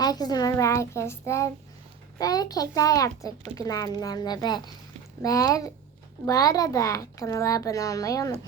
Herkese merhaba arkadaşlar. Böyle kekler yaptık bugün annemle ve ve bu arada kanala abone olmayı unutmayın.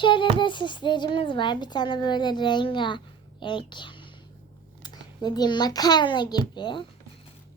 Şöyle de süslerimiz var. Bir tane böyle rengarenk ne diyeyim makarna gibi.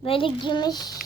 Böyle gümüş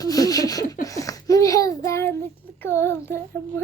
Biraz dağınıklık oldu ama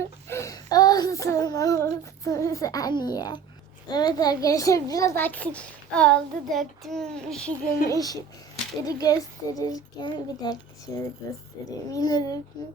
olsun olsun saniye. Evet arkadaşlar biraz aksik oldu döktüm üşüdüm üşüdüm gösterirken bir dakika şöyle göstereyim yine döktüm.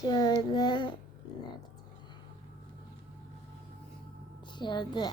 Şöyle? Şöyle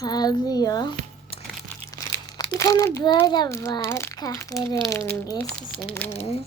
parlıyor. Bir tane böyle var kahverengi süsümüz.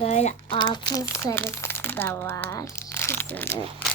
Böyle altın sarısı da var süsümüz.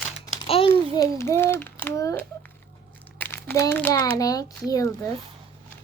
En güzeli de bu rengarenk yıldız.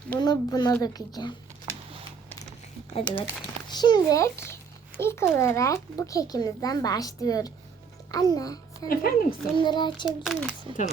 Bunu buna dökeceğim. Hadi bak. Şimdi ilk olarak bu kekimizden başlıyoruz. Anne sen Efendim bunları açabilir misin? Tamam.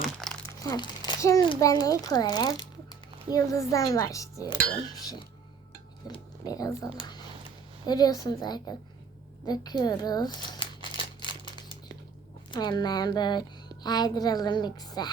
Tamam. Şimdi ben ilk olarak yıldızdan başlıyorum. Şu biraz alalım. Görüyorsunuz arkadaşlar. Döküyoruz. Hemen böyle yaydıralım bir güzel.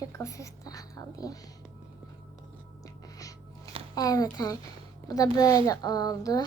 Çok hafif daha alayım. Evet, bu da böyle oldu.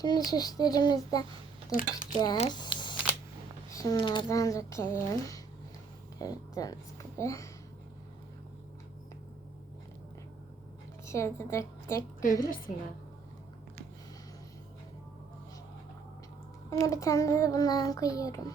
Şimdi süslerimizi de dökeceğiz. Şunlardan dökelim. Gördüğünüz gibi. Şöyle döktük. Görebilirsin ben. Anne bir tane de bundan koyuyorum.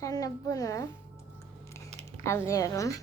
Sonra bunu alıyorum.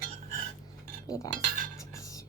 Biraz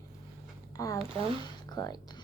aldım, koydum.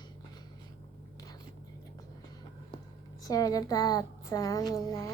Şöyle dağıttım yine.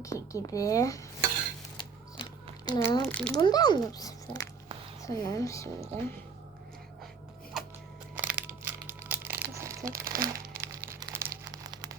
İki gibi. Bundan mı bu sefer? Tamam şimdi.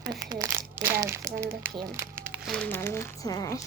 Hafif biraz bunu dökeyim. Aman yeter.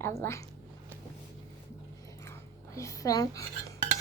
Allah. Lütfen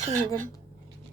şimdi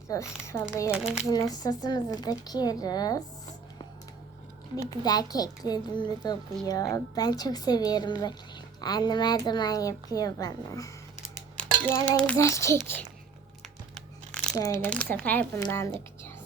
sos alıyoruz. Yine sosumuzu döküyoruz. Bir güzel keklerimiz oluyor. Ben çok seviyorum böyle. Annem her zaman yapıyor bana. Yani en güzel kek. Şöyle bu sefer bundan dökeceğiz.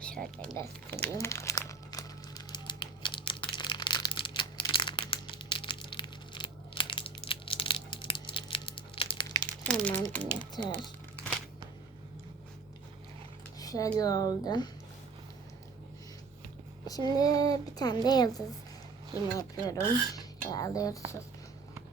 Şöyle göstereyim. Tamam yeter. Şöyle oldu. Şimdi bir tane de yıldız yine yapıyorum. Alıyoruz.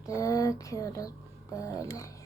Döküyoruz böyle.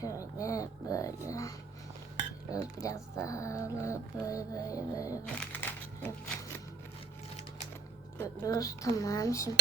Şöyle böyle. Biraz, daha böyle böyle böyle. Döküyoruz. Tamam şimdi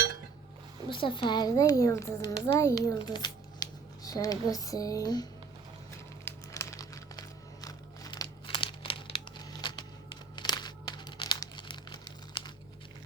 bu sefer de yıldızımıza yıldız şöyle göstereyim.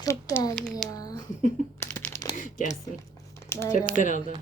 Çok geldi ya. Gelsin. Böyle Çok güzel oldu.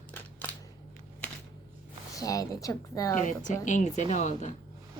Şöyle çok güzel oldu Evet, bu. çok, en güzeli oldu.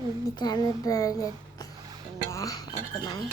Bir tane böyle yine o zaman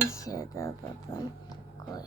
bir şurada alalım koyalım.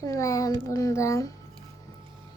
Şimdi ben bundan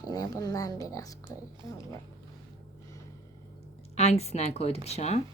yine bundan biraz koyacağım. Hangisinden koyduk şu an?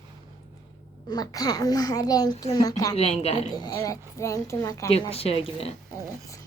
Makarna, renkli makarna. Rengarenk. Evet, renkli makarna. Gökkuşağı gibi. Evet.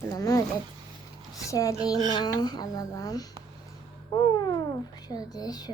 Tamam öyle. Şöyle yine alalım. Şöyle şu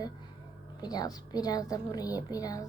biraz biraz da buraya biraz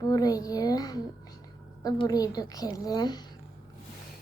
burayı da burayı dökelim.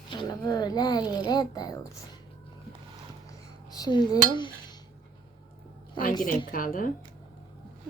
Sonra böyle her yere dağılsın. Şimdi Hangi renk kaldı?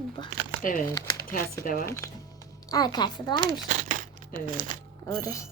Bu. Evet. Kase de var. Arkası da varmış. Evet. Uğraş.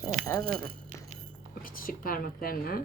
Şöyle alalım. O küçücük parmaklarına.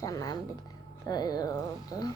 Tamam bir böyle oldu.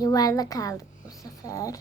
Yuvarlak kaldık bu sefer.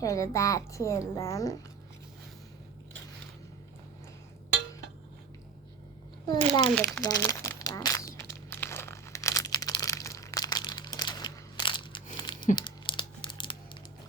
Şöyle dağıtayım. Bundan dökeceğim bu sefer.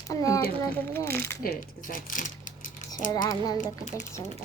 Anne yardım edebilir misin? Evet güzelsin. Şöyle annem dökecek şimdi.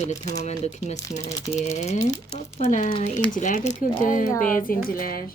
Böyle tamamen dökülmesine diye. Hoppala inciler döküldü. Böyle Beyaz oldu. inciler.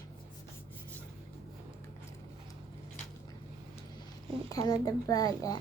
Bir tane de böyle.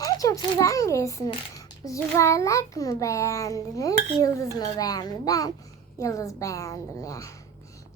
En çok siz hangisini? Yuvarlak mı beğendiniz, yıldız mı beğendiniz? Ben yıldız beğendim ya.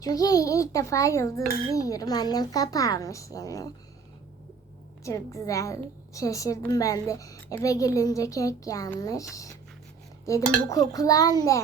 Çünkü ilk defa yıldızlı yiyorum. Annem kap almış yeni. Çok güzel. Şaşırdım ben de. Eve gelince kek yanmış. Dedim bu kokular ne?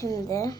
Şimdi.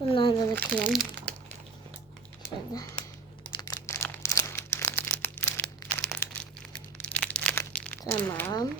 Bunları da dökeyim. Şöyle. Tamam.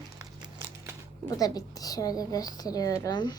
Bu da bitti. Şöyle gösteriyorum.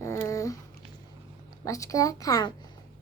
Ee, başka kal.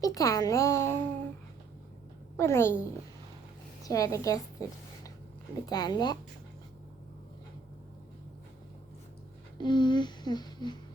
Bir tane bunu yiyeyim. Şöyle göster. Bir tane. Hmm.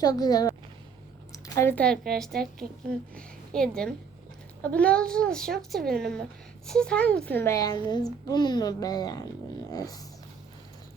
Çok güzel. Evet arkadaşlar kekimi yedim. Abone olursanız çok sevinirim. Siz hangisini beğendiniz? Bunu mu beğendiniz?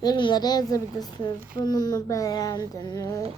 Yorumlara yazabilirsiniz. Bunu mu beğendiniz?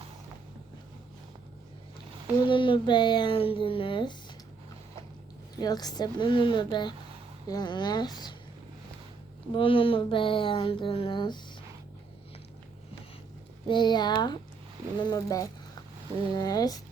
Bunu mu beğendiniz? Yoksa bunu mu beğendiniz? Bunu mu beğendiniz? Veya bunu beğendiniz?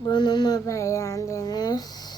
Bunu mu beğendiniz?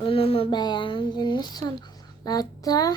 Bunu mu beğendiniz? Son hatta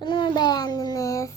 bunu mu beğendiniz?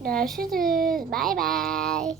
Görüşürüz. Bay bay.